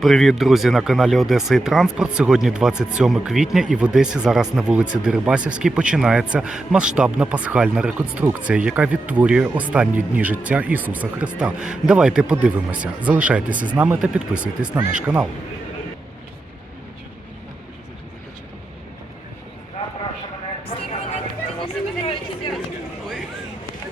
Привіт, друзі, на каналі Одеса і Транспорт. Сьогодні 27 квітня, і в Одесі зараз на вулиці Дерибасівській починається масштабна пасхальна реконструкція, яка відтворює останні дні життя Ісуса Христа. Давайте подивимося. Залишайтеся з нами та підписуйтесь на наш канал.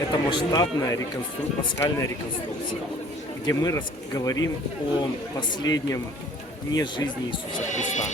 Это масштабная реконстру... пасхальная реконструкция, где мы говорим о последнем дне жизни Иисуса Христа.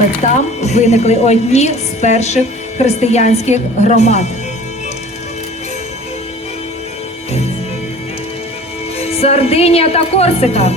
Саме там виникли одні з перших християнських громад. Сардинія та Корсика.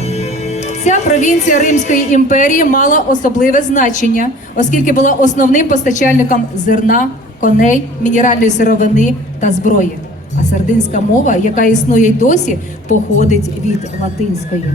Ця провінція Римської імперії мала особливе значення, оскільки була основним постачальником зерна, коней, мінеральної сировини та зброї. А сардинська мова, яка існує й досі, походить від латинської.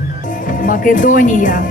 Македонія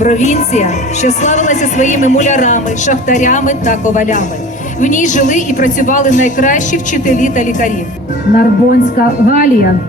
Провінція, що славилася своїми мулярами, шахтарями та ковалями. В ній жили і працювали найкращі вчителі та лікарі. Нарбонська Галія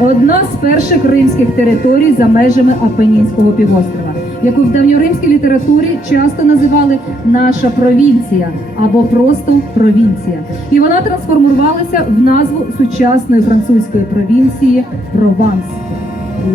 одна з перших римських територій за межами Апенінського півострова, яку в давньоримській літературі часто називали наша провінція або просто провінція. І вона трансформувалася в назву сучасної французької провінції Прованс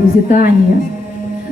Лузитанія.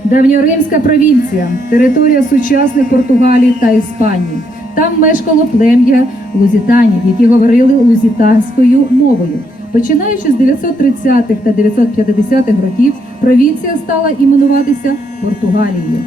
Давньоримська провінція, територія сучасних Португалії та Іспанії. Там мешкало плем'я лузітанів, які говорили лузітанською мовою. Починаючи з 930-х та 950-х років, провінція стала іменуватися Португалією.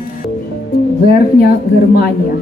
Верхня Германія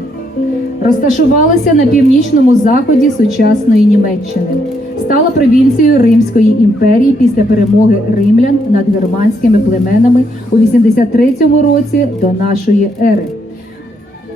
розташувалася на північному заході сучасної Німеччини. Стала провінцією Римської імперії після перемоги римлян над германськими племенами у 83-му році до нашої ери.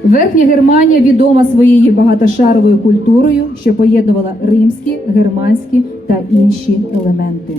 Верхня Германія відома своєю багатошаровою культурою, що поєднувала римські, германські та інші елементи.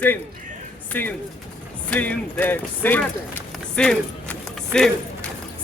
Син, син, син, де син, син, син,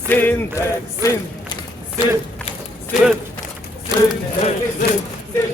син, де син, син, син, син, де син, син,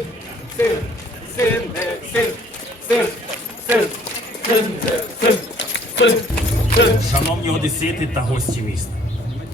Шановні одесити та гості міста,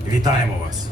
вітаємо вас!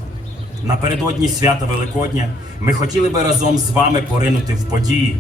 Напередодні свята Великодня ми хотіли би разом з вами поринути в події,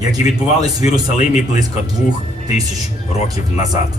які відбувались в Єрусалимі близько двох тисяч років назад.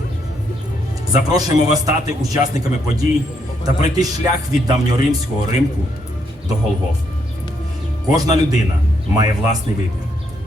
Запрошуємо вас стати учасниками подій та пройти шлях від давньоримського римку до Голгоф. Кожна людина має власний вибір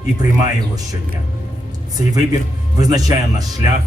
і приймає його щодня. Цей вибір визначає наш шлях,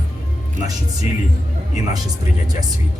наші цілі і наше сприйняття світу.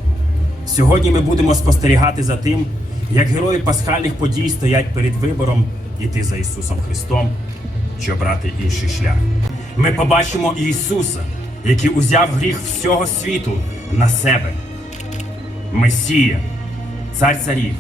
Сьогодні ми будемо спостерігати за тим, як герої пасхальних подій стоять перед вибором іти за Ісусом Христом чи обрати інший шлях. Ми побачимо Ісуса, який узяв гріх всього світу на себе. Месія, цар царів,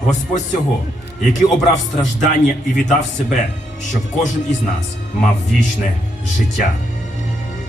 Господь цього, який обрав страждання і віддав себе, щоб кожен із нас мав вічне життя.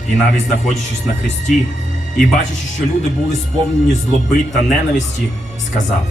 І навіть знаходячись на хресті і бачачи, що люди були сповнені злоби та ненависті, сказав: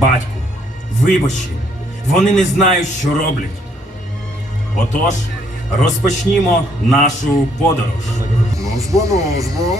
Батьку, вибач вони не знають, що роблять. Отож, розпочнімо нашу подорож. Ну ж бо, ну ж бо.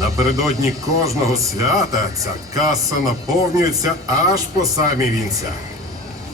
Напередодні кожного свята ця каса наповнюється аж по самі вінця.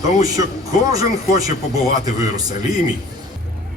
Тому що кожен хоче побувати в Єрусалімі.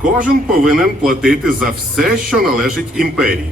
Кожен повинен платити за все, що належить імперії.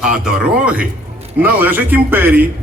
А дороги належать імперії.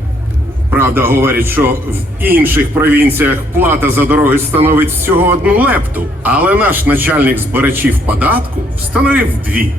Правда, говорять, що в інших провінціях плата за дороги становить всього одну лепту. Але наш начальник збирачів податку встановив дві.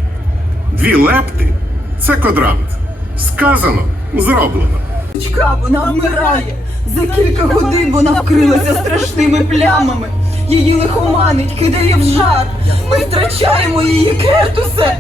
Дві лепти це квадрант. Сказано, зроблено. Дочка, вона вмирає. За кілька годин вона вкрилася страшними плямами. Її лихоманить, кидає в жар. Ми втрачаємо її, Кертусе.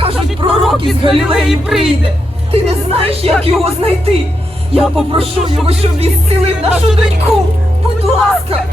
Кажуть, пророк із Галілеї прийде. Ти не знаєш, як його знайти. Я попрошу його, щоб він зцілив нашу доньку. Будь ласка.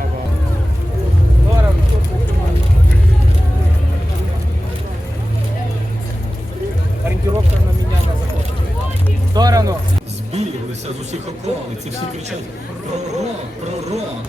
З усіх околиць і всі кричать Пророк, пророк.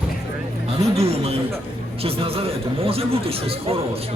А не думають, чи з Назарету може бути щось хороше.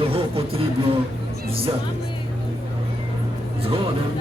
Його потрібно взяти. Згоден,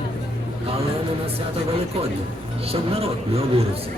але не на свято Великодня, щоб народ не обурився.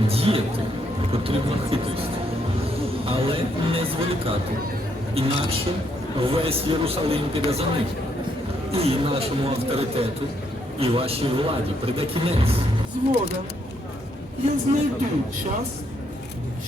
Діяти потрібна хитрість, але не зволікати. Інакше весь Єрусалим піде за ним. І нашому авторитету, і вашій владі прийде кінець. Згоден. Я знайду час,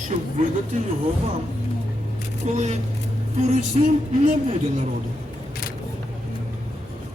щоб видати його вам, коли поруч з ним не буде народу.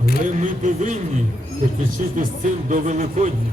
Але ми повинні покінчити з цим до Великодня.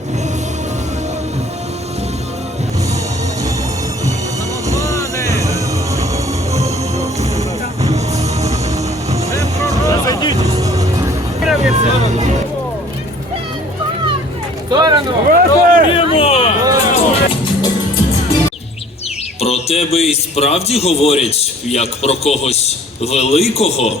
Тебе і справді говорять, як про когось великого.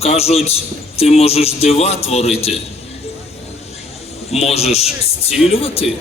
Кажуть, ти можеш дива творити, можеш зцілювати,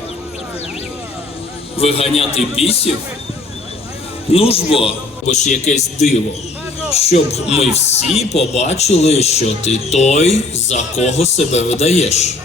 виганяти бісів. Ну ж бо, бо ж якесь диво, щоб ми всі побачили, що ти той, за кого себе видаєш.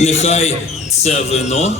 Нехай це вино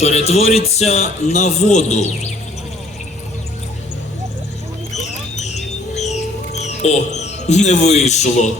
перетвориться на воду. О, не вийшло.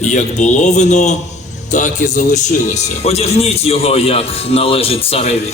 Як було вино, так і залишилося. Одягніть його, як належить цареві.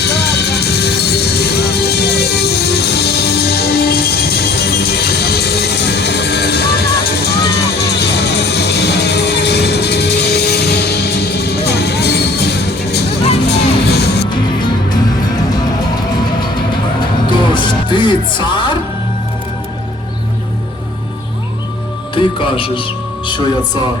Кажеш, що я цар.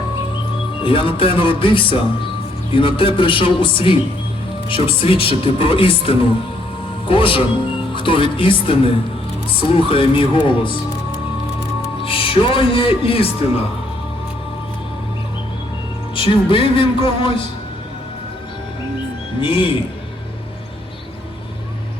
Я на те народився і на те прийшов у світ, щоб свідчити про істину. Кожен, хто від істини, слухає мій голос. Що є істина? Чи вбив він когось? Ні.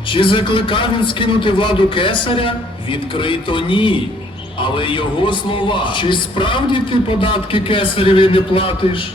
Чи закликав він скинути владу кесаря? Відкрито ні. Але його слова. Чи справді ти податки кесареві не платиш?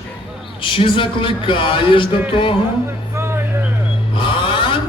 Чи закликаєш до того? А?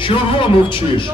Чого мовчиш?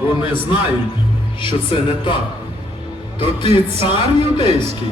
Вони знають, що це не так. То ти цар юдейський?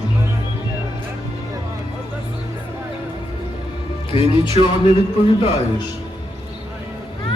Ти нічого не відповідаєш.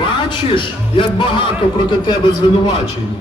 Бачиш, як багато проти тебе звинувачень.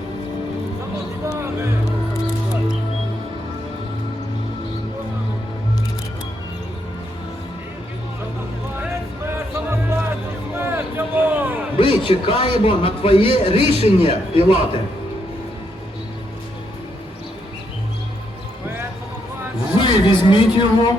Чекаємо на твоє рішення, Пілате. Ви візьміть його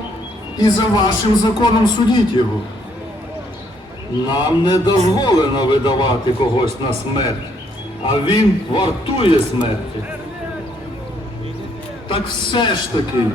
і за вашим законом судіть його. Нам не дозволено видавати когось на смерть, а він вартує смерті. Так все ж таки,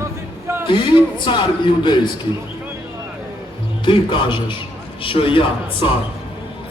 ти цар іудейський. Ти кажеш, що я цар.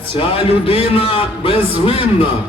Ця людина безвинна.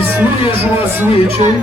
Існує ж у вас звичай,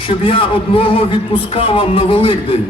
щоб я одного відпускав вам на Великдень.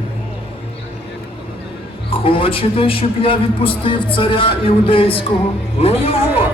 Хочете, щоб я відпустив царя іудейського? Ну його!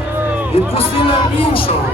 Відпусти нам іншого.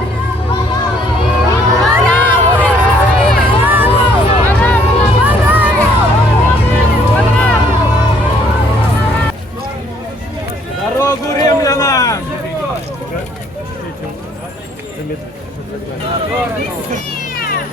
Дорогу римлянам!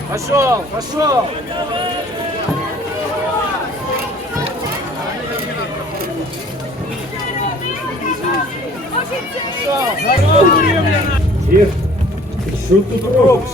Пошел, пошел! Дорогу! Що тут робиш?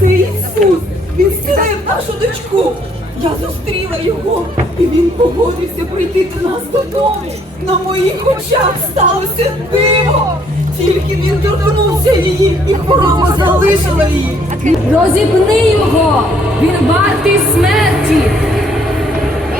Це Ісус! Він зцілив нашу дочку! Я зустріла його, і він погодився прийти до нас додому. На моїх очах сталося диво! Тільки він торкнувся її, і хвороба залишила її. Розіпни його! Він вартий смерті!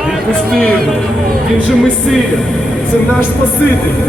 Відпусти його! Він же Месія! Це наш Спаситель!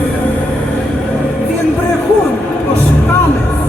Він брехун, ошуканець.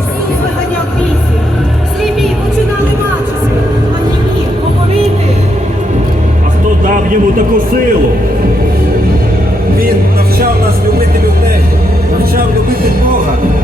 Ісус виганяв бісів. Сліпі починали бачити, а німі говорити. А хто дав йому таку силу? Він навчав нас любити людей, навчав любити Бога.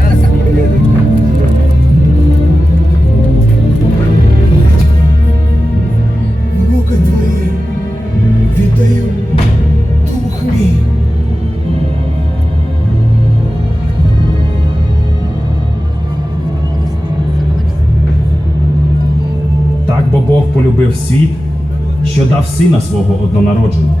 Сина свого однонародженого,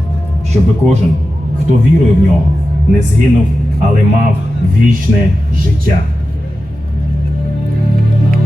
щоби кожен, хто вірує в нього, не згинув, але мав вічне життя.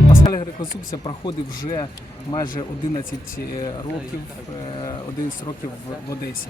Пасхальна реконструкція проходить вже майже 11 років, е, 11 років в- Одесі.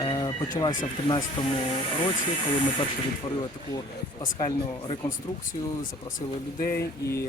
Е, Почалася в 13-му році, коли ми перше відтворили таку пасхальну реконструкцію, запросили людей і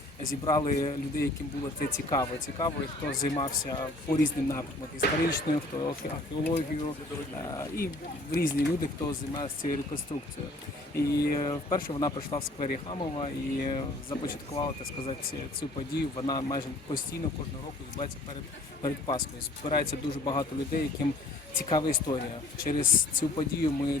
зібрали людей, яким було це цікаво. Цікаво, хто займався по різним напрямкам, історичною, хто археологією, е, і різні люди, хто займається цією реконструкцією. І е, вперше вона прийшла в сквері Хамова і е, започаткувала, так сказати, цю подію. Вона майже постійно кожного року відбувається перед перед Пасхою. Збирається дуже багато людей, яким цікава історія. Через цю подію ми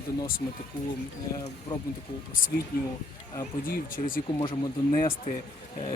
доносимо таку, робимо таку освітню подію, через яку можемо донести,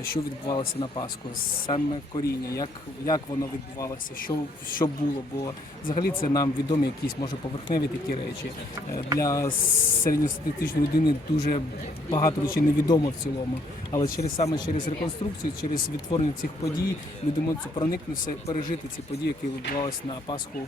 що відбувалося на Пасху, саме коріння, як, як воно відбувалося, що, що було. Бо взагалі це нам відомі якісь може поверхневі такі речі. Е, Для середньостатистичної людини дуже багато речей невідомо в цілому. Але через саме через реконструкцію, через відтворення цих подій, люди можуть проникнутися, пережити ці події, які відбувалися на Пасху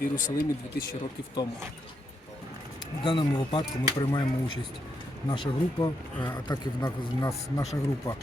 в Єрусалимі 2000 років тому. В даному випадку ми приймаємо участь. Наша група, е, а так і в нас, наша група е,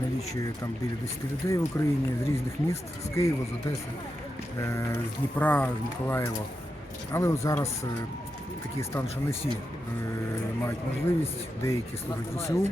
налічує там біля 10 людей в Україні з різних міст, з Києва, з Одеси, е, з Дніпра, з Миколаєва. Але от зараз е, такий стан, що не всі е, мають можливість, деякі служать в ВСУ.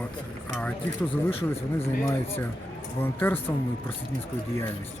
От. А ті, хто залишились, вони займаються волонтерством і просвітницькою діяльністю.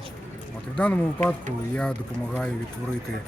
От. І в даному випадку я допомагаю відтворити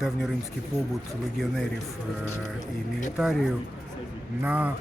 давньоримський побут легіонерів е, і мілітарію на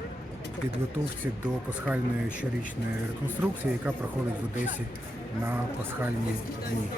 підготовці до пасхальної щорічної реконструкції, яка проходить в Одесі на пасхальні дні.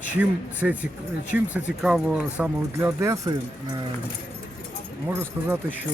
Чим це, чим це цікаво саме для Одеси? Е, Можу сказати, що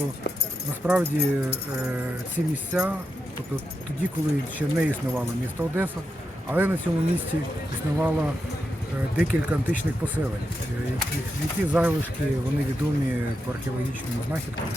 насправді е, ці місця, тобто тоді, коли ще не існувало місто Одеса, але на цьому місці існувало е, декілька античних поселень, е, які, залишки вони відомі по археологічним знахідкам.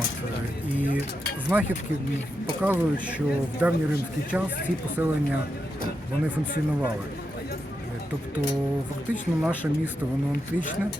От, е, і знахідки показують, що в давній римський час ці поселення вони функціонували. Е, Тобто фактично наше місто воно античне,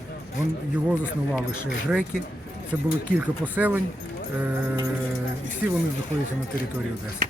його заснували ще греки. Це було кілька поселень, е, і всі вони знаходяться на території Одеси.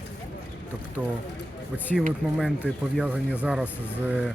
Тобто оці от моменти пов'язані зараз з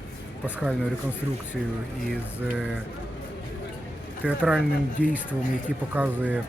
пасхальною реконструкцією і з театральним дійством, який показує е,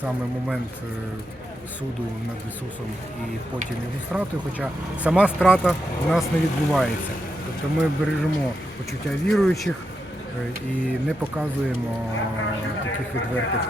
саме момент е, суду над Ісусом і потім його стратою, хоча сама страта у нас не відбувається. Тобто ми бережемо почуття віруючих е, і не показуємо е, таких відвертих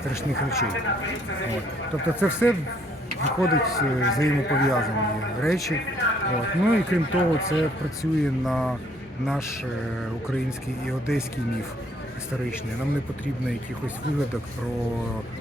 страшних речей. Тобто це все виходить е, взаємопов'язані речі. От. Ну і крім того, це працює на наш е, український і одеський міф історичний. Нам не потрібно якихось вигадок про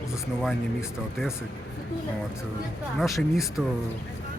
заснування міста Одеси. От. Наше місто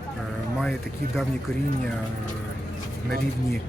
е, має такі давні коріння е, на рівні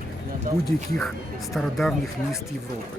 будь-яких стародавніх міст Європи.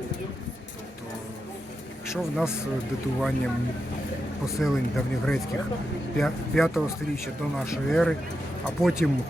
Тобто, якщо в нас датуванням поселень давньогрецьких 5 сторіччя до нашої ери, а потім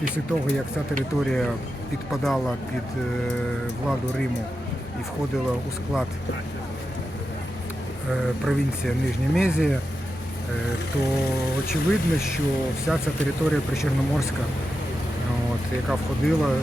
після того, як ця територія підпадала під е, владу Риму і входила у склад е, провінція Нижня Мезія, е, то очевидно, що вся ця територія причорноморська, от, яка входила е,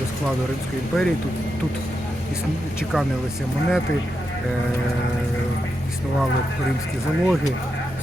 до складу Римської імперії, тут, тут чеканилися монети, е, існували римські залоги,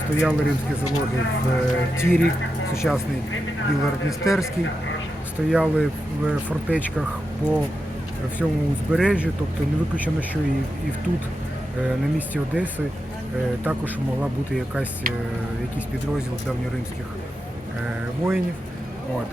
стояли римські залоги в е, Тірі, сучасний Білородністерський, стояли в фортечках по всьому узбережжю, тобто не виключено, що і, і тут, е, на місці Одеси, е, також могла бути якась, е, якийсь підрозділ давньоримських воїнів. От.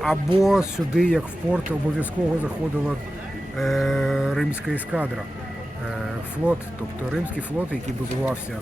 Або сюди, як в порт, обов'язково заходила римська ескадра, флот, тобто римський флот, який базувався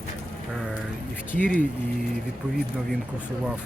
і в Тірі, і відповідно він курсував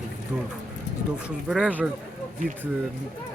вздовж, узбережжя від, е,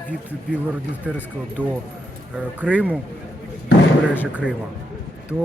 від Білородністерського до е, Криму, до узбережжя Крима, то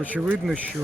очевидно, що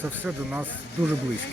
це все до нас дуже близько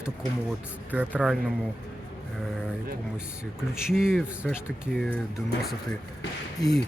в такому от театральному е, якомусь ключі все ж таки доносити і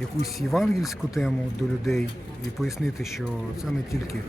якусь євангельську тему до людей і пояснити, що це не тільки е,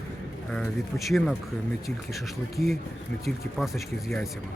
відпочинок, не тільки шашлики, не тільки пасочки з яйцями.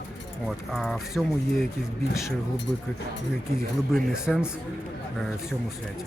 От, а в цьому є якийсь більш глибокий, якийсь глибинний сенс е, в цьому святі.